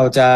เราจะ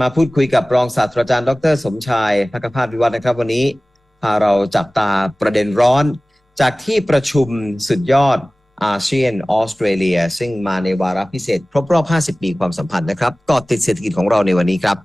มาพูดคุยกับรองศาสตราจารย์ ดร สมชายพักภาพวิวัฒน์นะครับ วันนี้พาเราจับตาประเด็นร้อน จากที่ประชุมสุดยอดอาเซียนออสเตรเลีย ซึ่งมาในวาระพิเศษ ครบรอบ 50 ปีความสัมพันธ์นะครับเกาะติดเศรษฐกิจของเราในวันนี้ครับ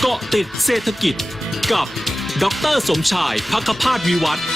เกาะติดเศรษฐกิจกับ ดร สมชายพักพาสวิวัฒน์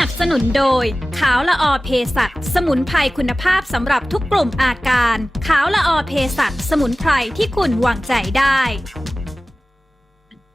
นับสนุนโดย ขาวละออเพสัตสมุนไพรคุณภาพสำหรับทุกกลุ่มอาการ ขาวละออเพสัตสมุนไพรที่คุณวางใจได้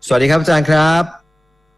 สวัสดีครับอาจารย์ครับ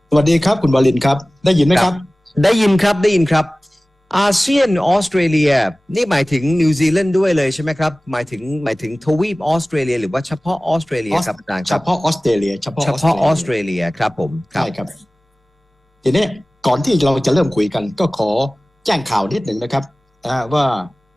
สวัสดีครับคุณวาลินครับ ได้ยินไหมครับ ได้ยินครับได้ยินครับอาเซียนออสเตรเลีย นี่หมายถึงนิวซีแลนด์ด้วยเลยใช่ไหมครับ หมายถึงหมายถึงทวีปออสเตรเลีย หรือว่าเฉพาะออสเตรเลียครับอาจารย์คเฉรับพาะออสเตรเลียเฉพาะเฉพาะออสเตรเลียครับผมครัใช่ครับ ทีนี้ ก่อนที่เราจะเริ่มคุยกัน ก็ขอแจ้งข่าวนิดหนึ่งนะครับว่า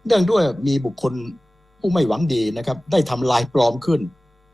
เนื่องด้วยมีบุคคลผู้ไม่หวังดีนะครับ ได้ทำลายปลอมขึ้น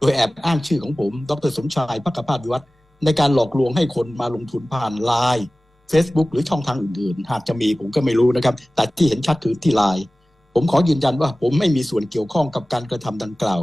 โดยแอบอ้างชื่อของผม ดรสมชายพักภาพวิวัฒน์ในการหลอกลวงให้คนมาลงทุนผ่านไลน์ Facebook หรือช่องทางอื่นๆ หากจะมีผมก็ไม่รู้นะครับ แต่ที่เห็นชัดคือที่ไลน์ผมขอยืนยันว่าผมไม่มีส่วนเกี่ยวข้องกับการกระทำดังกล่าว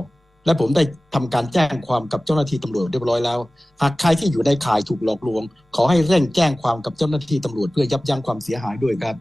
และผมได้ทำการแจ้งความกับเจ้าหน้าที่ตำรวจเรียบร้อยแล้ว หากใครที่อยู่ในข่ายถูกหลอกลวง ขอให้เร่งแจ้งความกับเจ้าหน้าที่ตำรวจเพื่อยับยั้งความเสียหายด้วยครับ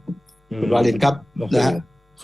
คุณวาเลนครับโอ้โหนะฮะ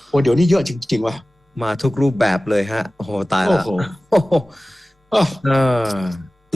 โอ้เดี๋ยวนี้เยอะจริงๆว่ะมาทุกรูปแบบเลยฮะโอ้โหตายโอ้ละโหโอ้โหอ้าวเออ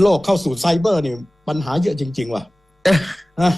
โลกเข้าสู่ไซเบอร์นี่ปัญหาเยอะจริง ๆว่ะอะ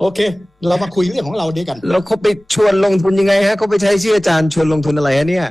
โอเค เรามาคุยเรื่องของเราดีกัน แล้วเขาไปชวนลงทุนยังไงฮะเขาไปใช้ชื่ออาจารย์ชวนลงทุนอะไรฮะเนี่ย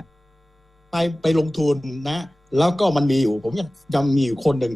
ไปไปลงทุนนะ แล้วก็มันมีอยู่ผมยังยังมีอยู่คนหนึ่ง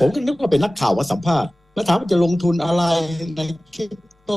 ผมก็นึกว่าเป็นนักข่าวมาสัมภาษณ์แล้วถามว่าจะลงทุนอะไรในคริปโต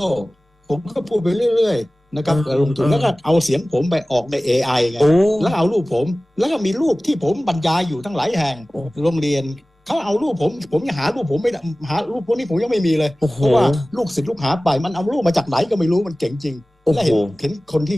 ผมก็พูดไปเรื่อยๆนะครับเออลงทุนเออแล้วก็เอาเสียงผมไปออกใน AI ไงโอ้แล้วเอารูปผม แล้วก็มีรูปที่ผมบรรยายอยู่ทั้งหลายแห่งโอ้โรงเรียนเขาเอารูปผม ผมยังหารูปผมไม่ได้หารูปพวกนี้ผมยังไม่มีเลยโอ้โหเพราะว่าลูกศิษย์ลูกหาไปมันเอารูปมาจากไหนก็ไม่รู้มันเจ๋งจริงโอ้โหและเห็นเห็นคนที่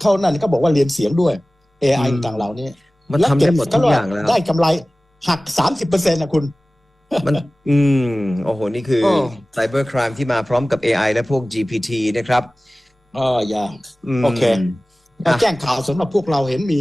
เขานั่นก็บอกว่าเรียนเสียงด้วย AI อืมต่างๆเหล่านี้ มันทำได้หมดทุกอย่างแล้ว ได้กำไรหักสามสิบเปอร์เซ็นต์นะคุณ มันอืม โอ้โห นี่คือโอ้ไซเบอร์ครามที่มาพร้อมกับ AI และพวก GPT นะครับอ๋ออย่ามโอเคอะแจ้งข่าวสำหรับพวกเราเห็นมี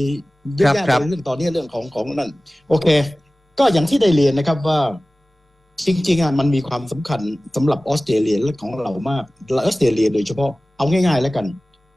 เยอะแยะครับเลยเรื่องตอนนี้เรื่องของของนั่น โอเค ก็อย่างที่ได้เรียนนะครับว่า จริงๆอะมันมีความสำคัญสำหรับออสเตรเลียและของเรามากและออสเตรเลียโดยเฉพาะเอาง่ายๆแล้วกัน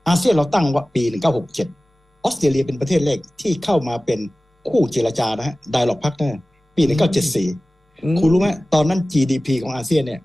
อาเซียนเราตั้งว่าปี1967 ออสเตรเลียเป็นประเทศแรกที่เข้ามาเป็นคู่เจรจานะฮะไดร็อกพักนะปี1974อืมคุณรู้ไหมตอนนั้น GDP ของอาเซียนเนี่ย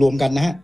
รวมกันนะฮะ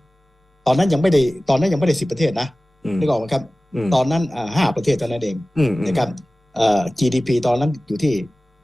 ตอนนั้นยังไม่ได้ตอนนั้นยังไม่ได้สิบประเทศนะอืมนึกออกไหมครับมตอนนั้นอ่าห้าประเทศเท่านั้นเองอืมอืมนะครับเอ่อ GDP ตอนนั้นอยู่ที่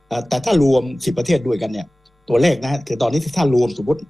เอ่อแต่ถ้ารวมสิบประเทศด้วยกันเนี่ย ตัวเลขนะฮะคือตอนนี้ถ้ารวมสมมติ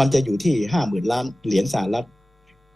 มันจะอยู่ที่ห้าหมื่นล้านเหรียญสหรัฐ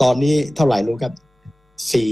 ตอนนี้เท่าไหร่รู้ครับสี่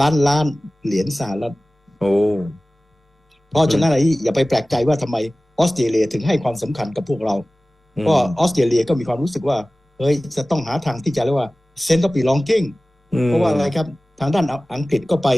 ล้านล้านเหรียญสหรัฐโอ้เพราะฉะนั้นอะไรอย่าไปแปลกใจว่าทำไมออสเตรเลียถึงให้ความสำคัญกับพวกเราเพราะออสเตรเลียก็มีความรู้สึกว่าเฮ้ยจะต้องหาทางที่จะเรียกว่า sense of belonging อืมเพราะว่าอะไรครับ ทางด้านอังกฤษก็ไป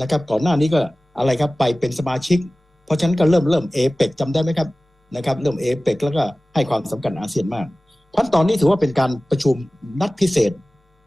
นะครับ ก่อนหน้านี้ก็อะไรครับไปเป็นสมาชิก เพราะฉะนั้นก็เริ่มเริ่มเอเปกจำได้ไหมครับนะครับเริ่มเอเปกแล้วก็ให้ความสำคัญอาเซียนมากเพราะตอนนี้ถือว่าเป็นการประชุมนัดพิเศษ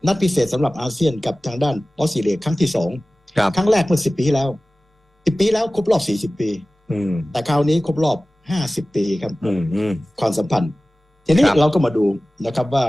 นัดพิเศษสำหรับอาเซียนกับทางด้านออสเตรเลียครั้งที่สองครับครั้งแรกเมื่อสิบปีที่แล้วสิบปีแล้วครบรอบสี่สิบปีอืมแต่คราวนี้ครบรอบห้าสิบปีครับอืมอืมความสัมพันธ์ ทีนี้ครับเราก็มาดูนะครับว่า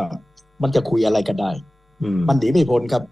มันจะคุยอะไรกันได้อืมมันหนีไม่พ้นครับ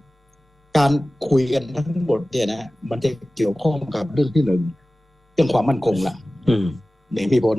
การคุยกันทั้งหมดเนี่ยนะมันจะเกี่ยวข้องกับเรื่องที่หนึ่งเรื่องความมั่นคงละอืมหนีไม่พ้น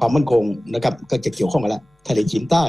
ความมั่นคงนะครับ ก็จะเกี่ยวข้องกันละทะเลจีนใต้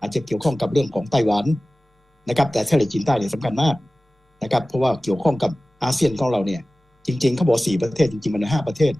อาจจะเกี่ยวข้องกับเรื่องของไต้หวัน นะครับ แต่ทะเลจีนใต้เนี่ยสำคัญมากนะครับ เพราะว่าเกี่ยวข้องกับอาเซียนของเราเนี่ยจริงๆเขาบอกสี่ประเทศจริงๆมันห้าประเทศ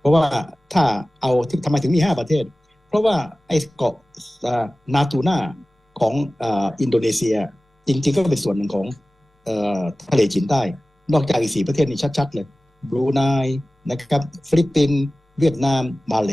เพราะว่าถ้าเอาทำไมถึงมีห้าประเทศ เพราะว่าไอ้เกาะนาตูน่าของอินโดนีเซีย จริง ๆ ก็เป็นส่วนหนึ่งของอทะเลจีนใต้ นอกจากอีกสี่ประเทศนี้ชัดๆเลยบรูไนนะครับฟิลิปปินส์เวียดนามมาเล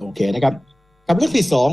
โอเคนะครับ กับเรื่องที่สอง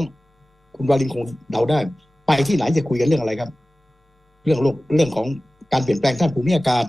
คุณวาลินคงเดาได้ ไปที่ไหนจะคุยกันเรื่องอะไรครับ เรื่องโลกเรื่องของการเปลี่ยนแปลงด้านภูมิอากาศ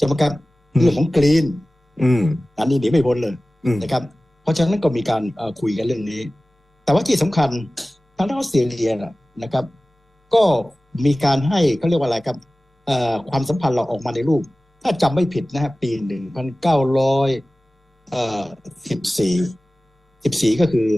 จะมาครับอืมเรื่องของกรีนอืมอันนี้หนีไม่พ้นเลยอืมนะครับ เพราะฉะนั้นก็มีการเอ่อคุยกันเรื่องนี้ แต่ว่าที่สำคัญทางด้านออสเตรเลียน่ะนะครับ ก็มีการให้เขาเรียกว่าอะไรครับเอ่อความสัมพันธ์เราออกมาในรูป ถ้าจำไม่ผิดนะฮะปีหนึ่งพันเก้าร้อยเอ่อสิบสี่สิบสี่ก็คือ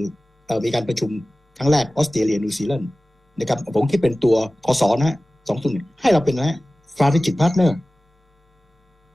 เอ่อมีการประชุมครั้งแรกออสเตรเลียนิวซีแลนด์ นะครับผมคิดเป็นตัวพศนะฮะสองศูนย์ให้เราเป็นอะไรฮะ strategic partner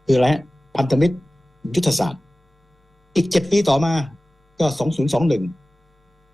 คืออะไรฮะพันธมิตรยุทธศาสตร์ อีกเจ็ดปีต่อมาก็สองศูนย์สองหนึ่ง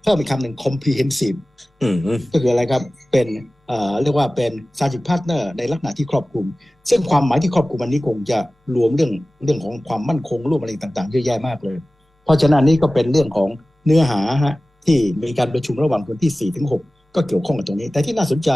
เพิ่มอีกคำหนึ่ง comprehensive อืมก็คืออะไรครับ เป็นเอ่อเรียกว่าเป็น strategic partner ในลักษณะที่ครอบคลุม ซึ่งความหมายที่ครอบคลุมอันนี้คงจะรวมเรื่องเรื่องของความมั่นคงร่วมอะไรต่างๆเยอะแยะมากเลย เพราะฉะนั้นนี่ก็เป็นเรื่องของเนื้อหาฮะที่มีการประชุมระหว่างวันที่4ถึง6ก็ เกี่ยวข้องกับตรงนี้ แต่ที่น่าสนใจ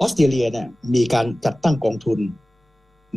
ออสเตรเลียเนี่ยมีการจัดตั้งกองทุน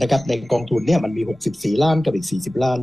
นะครับ ในกองทุนเนี่ยมันมี 64 ล้านกับอีก 40 ล้าน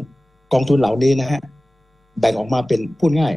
กองทุนเหล่านี้นะฮะแบ่งออกมาเป็นพูดง่าย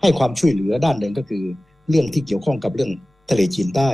ให้ความช่วยเหลือด้านหนึ่งก็คือ เรื่องที่เกี่ยวข้องกับเรื่องทะเลจีนใต้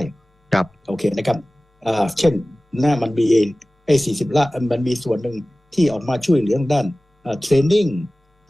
ครับโอเคนะครับอ่าเช่นหน้ามันมีเองไอ้สี่สิบละมันมีส่วนหนึ่งที่ออกมาช่วยเหลือด้านเทรนนิ่ง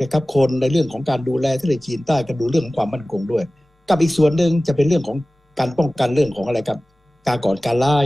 นะครับคนในเรื่องของการดูแลทะเลจีนใต้กันดูเรื่องของความมั่นคงด้วย กับอีกส่วนหนึ่งจะเป็นเรื่องของการป้องกันเรื่องของอะไรครับ การก่อนการไล่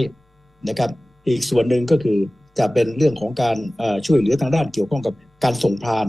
นะครับ อีกส่วนหนึ่งก็คือจะเป็นเรื่องของการช่วยเหลือทางด้านเกี่ยวข้องกับการส่งพาน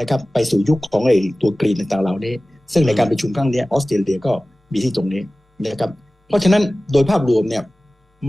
นะครับ ไปสู่ยุคของไอ้ตัวกรีนต่างๆเหล่านี้ ซึ่งในการประชุมครั้งเนี้ยออสเตรเลียก็มีที่ตรงนี้นะครับ เพราะฉะนั้นโดยภาพรวมเนี่ย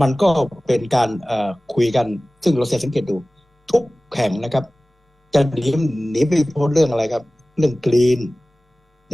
มันก็เป็นการคุยกัน ซึ่งเราจะสังเกตดู ทุกแห่งนะครับ จะหนีหนีไปพ้นเรื่องอะไรครับ เรื่องกรีน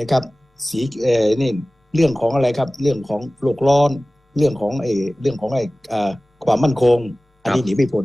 นะครับ สีเอ่อนี่เรื่องของอะไรครับ เรื่องของโลกร้อน เรื่องของไอ้เรื่องของไอ้เอ่อความมั่นคง อันนี้หนีไม่พ้น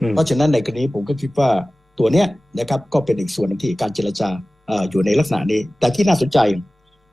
อืมเพราะฉะนั้นในกรณีผมก็คิดว่าตัวเนี้ยนะครับก็เป็นอีกส่วนหนึ่งที่การเจรจาเอ่ออยู่ในลักษณะนี้ แต่ที่น่าสนใจ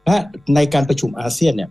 นะในการประชุมอาเซียนเนี่ย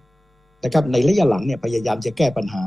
นะครับในระยะหลังเนี่ยพยายามจะแก้ปัญหา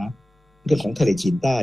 เรื่องของทะเลจีนใต้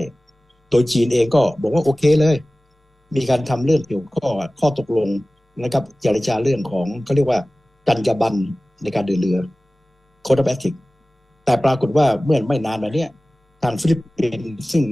โดยจีนเองก็บอกว่าโอเคเลย มีการทำเรื่องเกี่ยวข้องข้อตกลงนะครับเจรจาเรื่องของเขาเรียกว่ากัญญาบัน ในการเดินเรือโคดแบติกแต่ปรากฏว่าเมื่อไม่นานมาเนี้ยทางฟิลิปปินส์ซึ่ง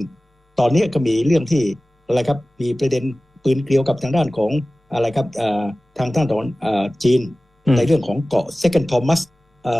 ตอนนี้ก็มีเรื่องที่อะไรครับมีประเด็นปืนเกลียวกับทางด้านของอะไรครับเอ่อทางด้านตะวันเอ่อจีนอืมในเรื่องของเกาะ Second Thomas เอ่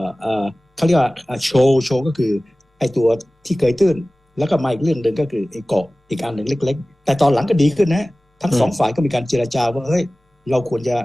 อเอ่อเขาเรียกว่าโชว์โชว์ก็คือไอตัวที่เคยตื้น แล้วก็มาอีกเรื่องหนึ่งก็คือไอเกาะอีกอันหนึ่งเล็ก ๆ แต่ตอนหลังก็ดีขึ้นนะ ทั้งสองฝ่ายก็มีการเจรจาว่าเฮ้ยเราควรจะ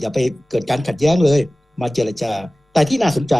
อย่าไปเกิดการขัดแย้งเลย มาเจรจา แต่ที่น่าสนใจ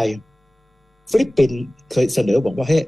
ฟิลิปปินส์เคยเสนอบอกว่าเฮ้ย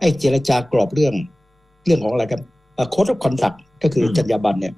ไอ้เจรจากรอบเรื่อง เรื่องของอะไรครับโค้ดคอนดักก็คืออมจรรยาบรรณเนี่ย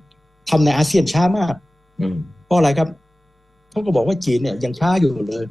ทำในอาเซียนช้ามากอืมเพราะอะไรครับเขาก็บอกว่าจีนเนี่ยยังช้าอยู่เลย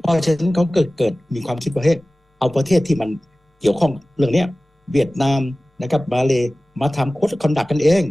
เพราะฉะนั้นเขาเกิดเกิดมีความคิดว่าเฮ้ยเอาประเทศที่มันเกี่ยวข้องเรื่องเนี้ยเวียดนามนะครับมาเลมาทำโค้ดคอนดักกันเอง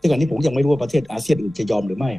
ซึ่งอันนี้ผมยังไม่รู้ว่าประเทศอาเซียนอื่นจะยอมหรือไม่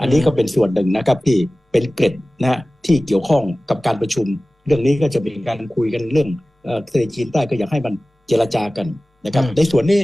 อันนี้ก็เป็นส่วนหนึ่งนะครับที่เป็นเกร็ดนะที่เกี่ยวข้องกับการประชุม เรื่องนี้ก็จะมีการคุยกันเรื่องเอ่อทะเลจีนใต้ก็อยากให้มันเจรจากันนะครับ ในส่วนนี้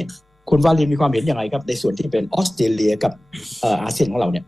คุณวาลีมีความเห็นอยังไงครับ ในส่วนที่เป็นออสเตรเลียกับเอ่ออาเซียนของเราเนี่ย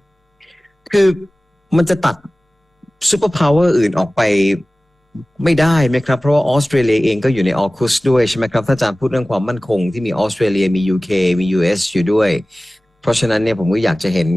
คือมันจะตัดซูเปอร์พาวเวอร์อื่นออกไปไม่ได้ไหมครับ เพราะว่าออสเตรเลียเองก็อยู่ในออคุสด้วยใช่ไหมครับ ถ้าอาจารย์พูดเรื่องความมั่นคงที่มีออสเตรเลียมี UK มี US อยู่ด้วย เพราะฉะนั้นเนี่ยผมก็อยากจะเห็น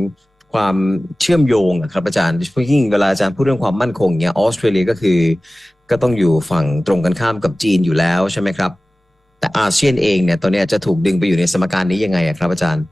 ความเชื่อมโยงอะครับอาจารย์เพราะยิ่งเวลาอาจารย์พูดเรื่องความมั่นคงเนี่ยออสเตรเลียก็คือ ก็ต้องอยู่ฝั่งตรงกันข้ามกับจีนอยู่แล้วใช่ไหมครับ แต่อาเซียนเองเนี่ยตอนเนี้ยจะถูกดึงไปอยู่ในสมการนี้ยังไงอะครับอาจารย์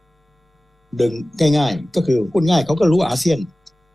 ดึงง่ายๆ ก็คือพูดง่ายเขาก็รู้อาเซียน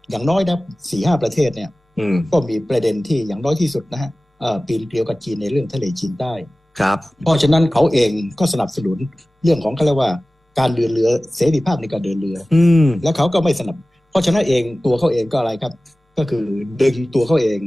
อย่างน้อยนะสี่ห้าประเทศเนี่ยอืมก็มีประเด็นที่อย่างน้อยที่สุดนะฮะเอ่อปีนเกลียวกับจีนในเรื่องทะเลจีนใต้ครับ เพราะฉะนั้นเขาเองก็สนับสนุนเรื่องของเขาเรียกว่า การเดินเรือเสรีภาพในการเดินเรือ อืม แล้วเขาก็ไม่สนับ เพราะฉะนั้นเองตัวเขาเองก็อะไรครับ ก็คือดึงตัวเขาเอง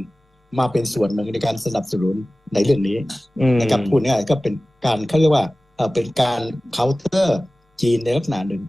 มาเป็นส่วนหนึ่งในการสนับสนุนในเรื่องนี้อืมนะครับพูดง่ายๆก็เป็นการเขาเรียกว่าเอ่อเป็นการเคาน์เตอร์จีนในลักษณะหนึ่ง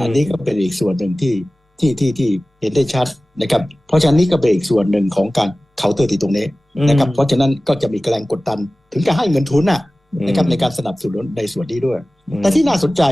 อันนี้ก็เป็นอีกส่วนหนึ่งที่ที่ที่ที่เห็นได้ชัดนะครับ เพราะฉะนั้นนี่ก็เป็นอีกส่วนหนึ่งของการเคาน์เตอร์ที่ตรงนี้นะครับ เพราะฉะนั้นก็จะมีแรงกดดัน ถึงกับให้เงินทุนน่ะนะครับในการสนับสนุนในส่วนนี้ด้วย แต่ที่น่าสนใจ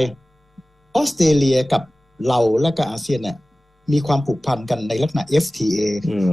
ออสเตรเลียกับเราและก็อาเซียนเนี่ยมีความผูกพันกันในลักษณะ FTA อืม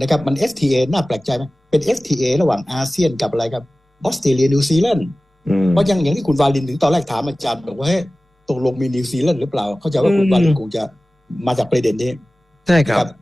นะครับมัน FTA น่าแปลกใจไหมเป็น FTA ระหว่างอาเซียนกับอะไรครับออสเตรเลียนิวซีแลนด์อืมเพราะอย่างอย่างที่คุณวาลินถึงตอนแรกถามอาจารย์บอกว่าเฮ้ยตกลงมีนิวซีแลนด์หรือเปล่า เข้าใจว่าคุณอืมวาลินคงจะมาจากประเด็นนี้ ใช่ครับนะ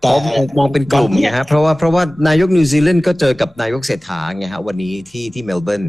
เพราะมองมองเป็นกลุ่มวันไงเนี้ยฮะเพราะว่าเพราะว่านายกนิวซีแลนด์ก็เจอกับนายกเศรษฐาไงฮะวันนี้ที่ที่เมลเบิร์น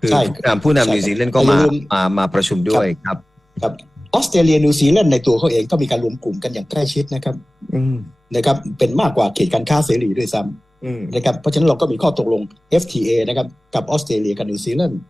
คือใช่ผู้นำผู้ใช่นำนิวซีแลนด์ก็แต่อมาย่าลืมมามาประชุมด้วยครับ ครับออสเตรเลียนิวซีแลนด์ในตัวเขาเองก็มีการรวมกลุ่มกันอย่างใกล้ชิดนะครับอืมนะครับ เป็นมากกว่าเขตการค้าเสรีด้วยซ้ำอืมนะครับเพราะฉะนั้นเราก็มีข้อตกลง FTA นะครับกับออสเตรเลียกับนิวซีแลนด์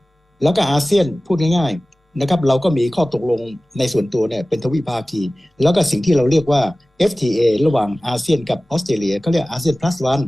แล้วก็อาเซียนพูดง่ายๆนะครับเราก็มีข้อตกลงในส่วนตัวเนี่ยเป็นทวิภาคี แล้วก็สิ่งที่เราเรียกว่า FTA ระหว่างอาเซียนกับออสเตรเลียก็เรียกอาเซียน plus one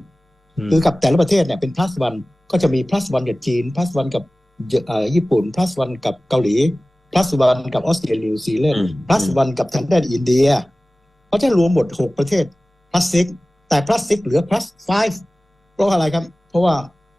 คือกับแต่ละประเทศเนี่ยเป็น plus one ก็จะมี plus one กับจีน plus one กับเอ่อญี่ปุ่น plus one กับเกาหลี plus one กับออสเตรเลียนิวซีแลนด์อืม plus one กับทางด้านอินเดียเพราะฉะนั้นรวมหมด6ประเทศ plus six แต่ plus six เหลือ plus five เพราะอะไรครับ เพราะว่า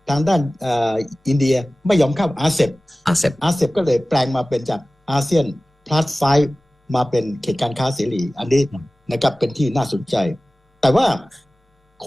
ทางด้านเอ่ออินเดียไม่ยอมเข้าอาเซบอาเซบอาเซบก็เลยแปลงมาเป็นจากอาเซียน plus five มาเป็นเขตการค้าเสรี อันนี้นะครับเป็นที่น่าสนใจ แต่ว่า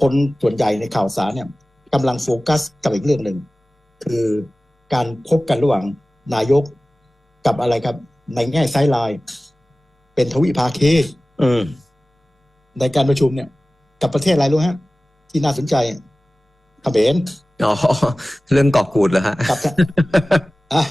คนส่วนใหญ่ในข่าวสารเนี่ยกำลังโฟกัสกับอีกเรื่องหนึ่ง คือการพบกันระหว่างนายก กับอะไรครับ ในแง่ไซด์ไลน์เป็นทวิภาคีอืมในการประชุมเนี่ย กับประเทศอะไรรู้ฮะ ที่น่าสนใจเขมรอ๋อเรื่องเกาะกูดเหรอฮะกับอ่า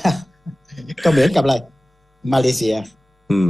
เขมรกับอะไร มาเลเซีย อืม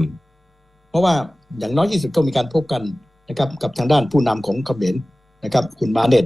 เพราะว่าอย่างน้อยที่สุดก็มีการพบกันนะครับ กับทางด้านผู้นำของเขมรนะครับ คุณมาเน็ต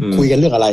อืมคุยกันเรื่องอะไร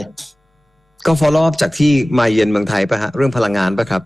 ก็ follow up จากที่มาเยือนเมืองไทยป่ะฮะเรื่องพลังงานป่ะครับ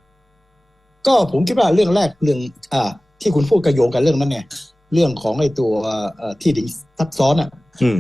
ก็ผมคิดว่าเรื่องแรกเรื่องอ่าที่คุณพูดกระโยงกันเรื่องนั้นเนี่ยเรื่องของไอ้ตัวเอ่อที่ดินซับซ้อนอะอืม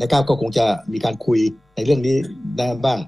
นะครับก็คงจะมีการคุยในเรื่องนี้ได้บ้าง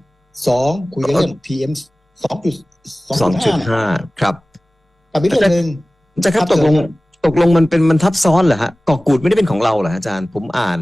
สองคุยกันเรื่อง PM สองจุดสองจุดห้าครับกับอีกเรื่องหนึ่งอาจารย์ครับครับตกลงเชิญครับตกลงมันเป็นมันทับซ้อนเหรอฮะเกาะกูดไม่ได้เป็นของเราเหรอฮะอาจารย์ ผมอ่าน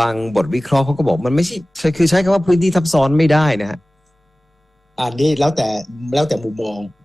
บางบทวิเคราะห์เขาก็บอกมันไม่ใช่ใช่คือใช้คำว่าพื้นที่ทับซ้อนไม่ได้นะฮะอันนี้แล้วแต่แล้วแต่มุมมองอืม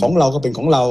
ของเราก็เป็นของเรา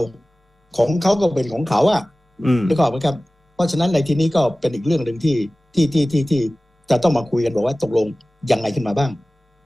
ของเขาก็เป็นของเขาอะอืมนึกออกไหมครับ เพราะฉะนั้นในที่นี้ก็เป็นอีกเรื่องหนึ่งที่ที่ที่ที่ที่จะต้องมาคุยกันบอกว่าตกลงยังไงขึ้นมาบ้าง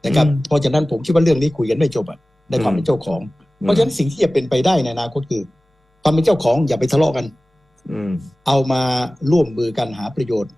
นะครับอืมเพราะฉะนั้นผมคิดว่าเรื่องนี้คุยกันไม่จบอะในความอืมเป็นเจ้าของ เพราะฉะนั้นสิ่งที่จะเป็นไปได้ในอนาคตคือ ความเป็นเจ้าของอย่าไปทะเลาะกันอืมเอามาร่วมมือกันหาประโยชน์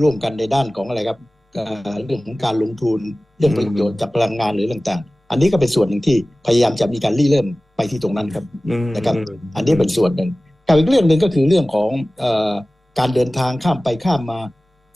ร่วมกันในด้านของอะไรครับเอ่อเรื่องของการลงทุนเรื่องประโยชน์จากพลังงานหรือต่างๆ อันนี้ก็เป็นส่วนหนึ่งที่พยายามจะมีการรีเริ่มไปที่ตรงนั้นครับอืมนะครับ อันนี้เป็นส่วนหนึ่งกับอีกเรื่องหนึ่งก็คือเรื่องของเออการเดินทางข้ามไปข้ามมา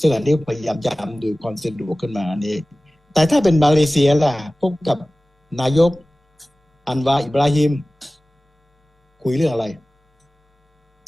ซึ่งอันนี้พยายามจะทำโดยความสะดวกขึ้นมาอันนี้ แต่ถ้าเป็นมาเลเซียล่ะพบกับนายก อันวาอิบราฮิม คุยเรื่องอะไร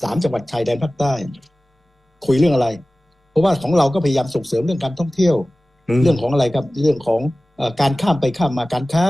สามจังหวัดชายแดนภาคใต้ คุยเรื่องอะไร เพราะว่าของเราก็พยายามส่งเสริมเรื่องการท่องเที่ยวมเรื่องของอะไรครับเรื่องของเออ การข้ามไปข้ามมาการค้า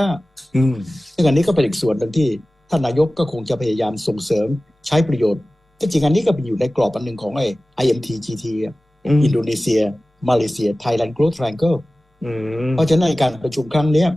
อืมซึ่งอันนี้ก็เป็นอีกส่วนหนึ่งที่ท่านนายกก็คงจะพยายามส่งเสริมใช้ประโยชน์ที่จริงอันนี้ก็เป็นอยู่ในกรอบอันหนึ่งของไอ้ IMT GT อะอืมอินโดนีเซีย มาเลเซียไทยแลนด์ Growth Triangle อืมเพราะฉะนั้นในการประชุมครั้งเนี้ย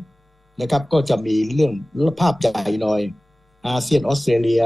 นะครับก็จะมีเรื่องภาพใหญ่หน่อย อาเซียนออสเตรเลีย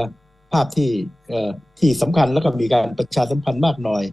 ภาพที่เอ่อที่สำคัญแล้วก็มีการประชาสัมพันธ์มากหน่อย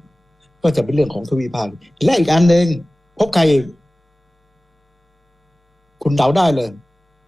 ก็จะเป็นเรื่องของทวีภาคและอีกอันหนึ่งพบใคร คุณเดาได้เลย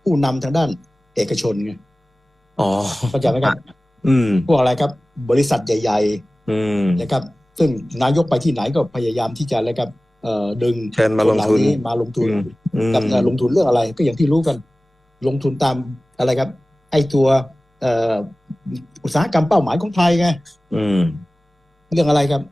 ผู้นำทางด้านเอกชนไงอ๋อเข้าใจไหมครับอืมพวกอะไรครับ บริษัทใหญ่อืมๆนะครับ ซึ่งนายกไปที่ไหนก็พยายามที่จะอะไรครับเอ่อดึงเชิญมาลงทุนคเหมาลงทุนอืมอืมกับเอ่อลงทุนเรื่องอะไร ก็อย่างที่รู้กัน ลงทุนตามอะไรครับ ไอ้ตัวเอ่ออุตสาหกรรมเป้าหมายของไทยไงอืมเรื่องอะไรครับ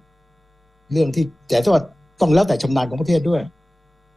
เรื่องที่แต่ว่าต้องแล้วแต่ชำนาญของประเทศด้วย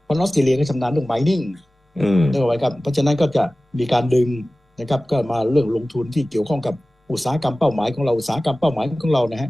เพราะออสเตรเลียก็ชำนาญเรื่องไมนิ่งอืม เรื่องอะไรครับ เพราะฉะนั้นก็จะมีการดึงนะครับ ก็มาเรื่องลงทุนที่เกี่ยวข้องกับอุตสาหกรรมเป้าหมายของเราอุตสาหกรรมเป้าหมายของเรานะฮะ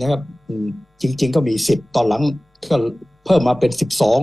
นะครับอืมจริง ๆ ก็มีสิบตอนหลังก็เพิ่มมาเป็นสิบสอง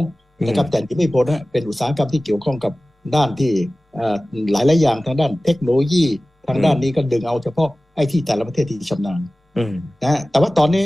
นะครับ แต่ที่ไม่พ้นนะเป็นอุตสาหกรรมที่เกี่ยวข้องกับด้านที่เอ่อหลายหลายๆอย่างทางด้านเทคโนโลยีทางด้านนี้ก็ดึงเอาเฉพาะไอ้ที่แต่ละประเทศที่ชำนาญอืมนะฮะแต่ว่าตอนนี้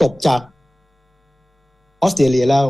จบจากออสเตรเลียแล้ว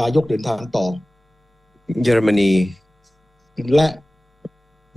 นายกเดินทางต่อ เยอรมนี และ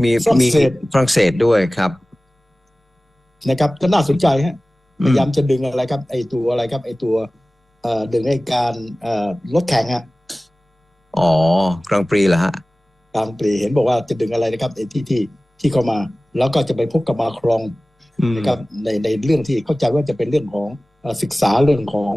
มีฝรั่งมีเศส ฝรั่งเศสด้วยครับ นะครับก็น่าสนใจฮะอืม พยายามจะดึงอะไรครับ ไอตัวอะไรครับ ไอตัวเอ่อดึงไอการเอ่อรถแข่งฮะอ๋อกลางปรีเหรอฮะกลางปีเห็นบอกว่าจะดึงอะไรนะครับไอที่ที่ที่เข้ามา แล้วก็จะไปพบกับมาครองอืมนะครับในในเรื่องที่เข้าใจว่าจะเป็นเรื่องของเอ่อศึกษาเรื่องของ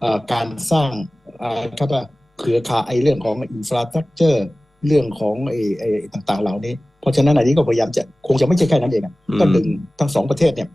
เอ่อการสร้างเอ่อครับว่า เครือข่ายไอเรื่องของอินฟราสตรักเจอร์เรื่องของไอไอต่างๆ เหล่านี้ เพราะฉะนั้นอันนี้ก็พยายามจะคงจะไม่ใช่แค่นั้นเองอะอืมก็ดึงทั้งสองประเทศเนี่ย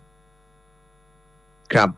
ครับ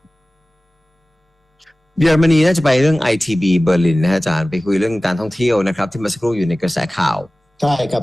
เยอรมนีน่าจะไปเรื่อง ITB เบอร์ลินนะฮะอาจารย์ไปคุยเรื่องการท่องเที่ยวนะครับ ที่เมาสักครู่อยู่ในกระแสข่าว ใช่ครับ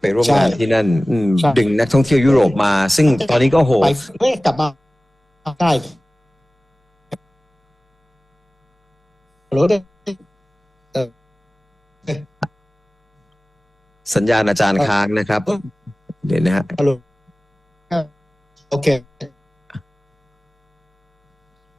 ไปร่วมใช่งานที่นั่นอืมใช่ดึงนักท่องเที่ยวยุโรปมา ซึ่งตอนนี้ก็โหไปเอ๊ะกลับมาได้ฮัลโหลได้ สัญญาณอาจารย์ค้างนะครับ เดี๋ยวนะฮะฮัลโหลโอเค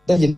ได้ยิน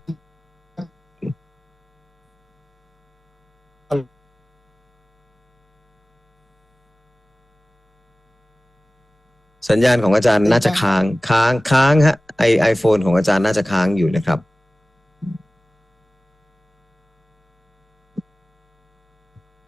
สัญญาณของอาจารย์น่าจะค้าง ค้าง ค้างฮะไอไอโฟนของอาจารย์น่าจะค้างอยู่นะครับ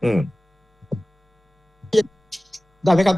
อืมได้ไหมครับ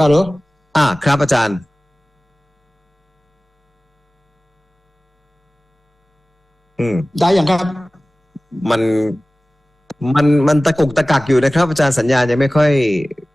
ฮัลโหล อ่า ครับอาจารย์ อืม ได้ยังครับ มัน มัน มันตะกุกตะกักอยู่นะครับ อาจารย์สัญญาณยังไม่ค่อย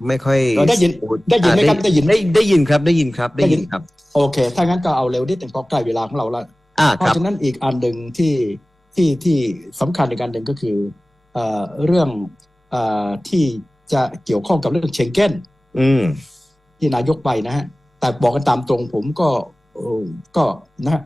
ไม่ค่อยเราได้ยินได้ยินไหมครับอ่าได้ยินได้ได้ยินครับได้ยินครับได้ยินครับ โอเค ถ้างั้นก็เอาเร็วนิดหนึ่งเพราะใกล้เวลาของเราแล้วอ่าเพครับราะฉะนั้นอีกอันหนึ่งที่ที่ที่สำคัญในการหนึ่งก็คือเอ่อเรื่องเอ่อที่จะเกี่ยวข้องกับเรื่องเชงเก้นอืมที่นายกไปนะฮะแต่บอกกันตามตรงผมก็เอ่อก็นะฮะ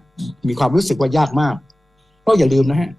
มีความรู้สึกว่ายากมากเพราะอย่าลืมนะฮะ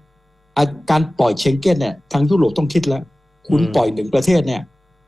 อะการปล่อยเชงเก้นเนี่ยทางยุโรปต้องคิดแล้ว คุณอืมปล่อยหนึ่งประเทศเนี่ย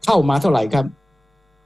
เข้ามาเท่าไหร่ครับ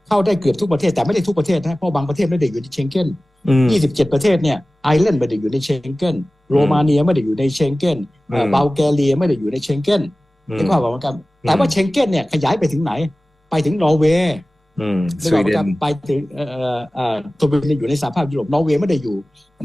เข้าได้เกือบทุกประเทศแต่ไม่ได้ทุกประเทศนะเพราะบางประเทศไม่ได้อยู่ในเชงเก้นอืม27ประเทศเนี่ยไอร์แลนด์ไม่ได้อยู่ในเชงเก้นโรมาเนียไม่ได้อยู่ในเชงเก้นเอ่ออืมเบลแกเรียไม่ได้อยู่ในเชงเก้นอืมนึกภาพออกไหมครับแต่ว่าเชงเก้นเนี่ยขยายไปถึงไหน ไปถึงนอร์เวย์อืมนึสกอวีอกไหมเดครับนไปถึงเอ่อเอ่อเอ่อตัวเป็นอยู่ในสหภาพยุโรปนอร์เวย์ไม่ได้อยู่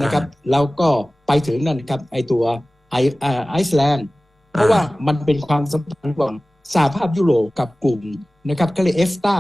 นะครับ แล้วก็ไปถึงนั่นครับไอตัวไอเอ่อไอซ์แลนด์เพราะว่ามันเป็นความสัมพันธ์ระหว่างสหภาพยุโรปกับกลุ่ม นะครับก็เลยเอฟตา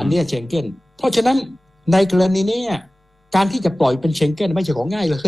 อันเนี้ยเชงเก้นเพราะฉะนั้นในกรณีนี้การที่จะปล่อยเป็นเชงเก้นไม่ใช่ของง่ายเลย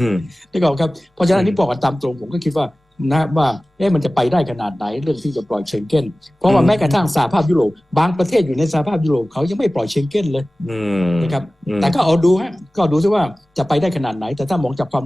อืมนี่ก่อนครับเพราะฉะนั้นอันอืนี้มบอกกันตามตรงผมก็คิดว่านะว่าเอ๊ะมันจะไปได้ขนาดไหนเรื่องที่จะปล่อยเชงเก้นเพราะว่าอืมแม้กระทั่งสหภาพยุโรปบางประเทศอยู่ในสหภาพยุโรปเขายังไม่ปล่อยเชงเก้นเลยอืมนะครับอืมแต่ก็เอาดูฮะก็ดูซิว่าจะไปได้ขนาดไหน แต่ถ้ามองจากความ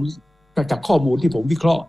จากข้อมูลที่ผมวิเคราะห์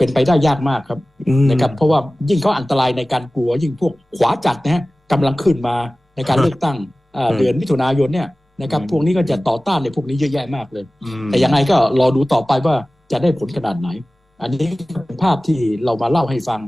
เป็นไปได้ยากมากครับอืมนะครับ เพราะว่ายิ่งเขาอันตรายในการกลัว ยิ่งพวกขวาจัดนะฮะกำลังขึ้นมาในการเลือกตั้งเอ่ออืมเดือนมิถุนายนเนี่ยนะครับอืมพวกนี้ก็จะต่อต้านในพวกนี้เยอะแยะมากเลยอืมแต่ยังไงก็รอดูต่อไปว่าจะได้ผลขนาดไหน อันนี้เป็นภาพที่เรามาเล่าให้ฟัง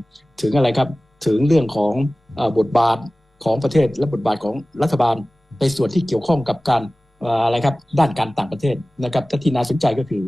ถึงอะไรครับ ถึงเรื่องของเอ่อบทบาทของประเทศและบทบาทของรัฐบาลในส่วนที่เกี่ยวข้องกับการเอ่ออะไรครับด้านการต่างประเทศนะครับแต่ที่น่าสนใจก็คือ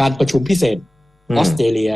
การประชุมพิเศษ อืมออสเตรเลีย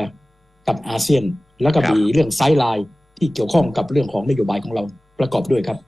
กับอาเซียน แล้วก็ครับมีเรื่องไซด์ไลน์ที่เกี่ยวข้องกับเรื่องของนโยบายของเราประกอบด้วยครับ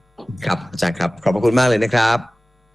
ครับอาจารย์ครับ ขอบพระคุณมากเลยนะครับ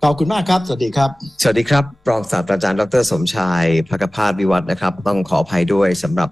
ขอบคุณมากครับ สวัสดีครับ สวัสดีครับ รองศาสตราจารย์ ดร สมชายภกพาสวิวัฒน์นะครับ ต้องขออภัยด้วยสำหรับ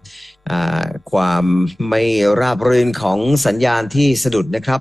อ่าความไม่ราบรื่นของสัญญาณที่สะดุดนะครับ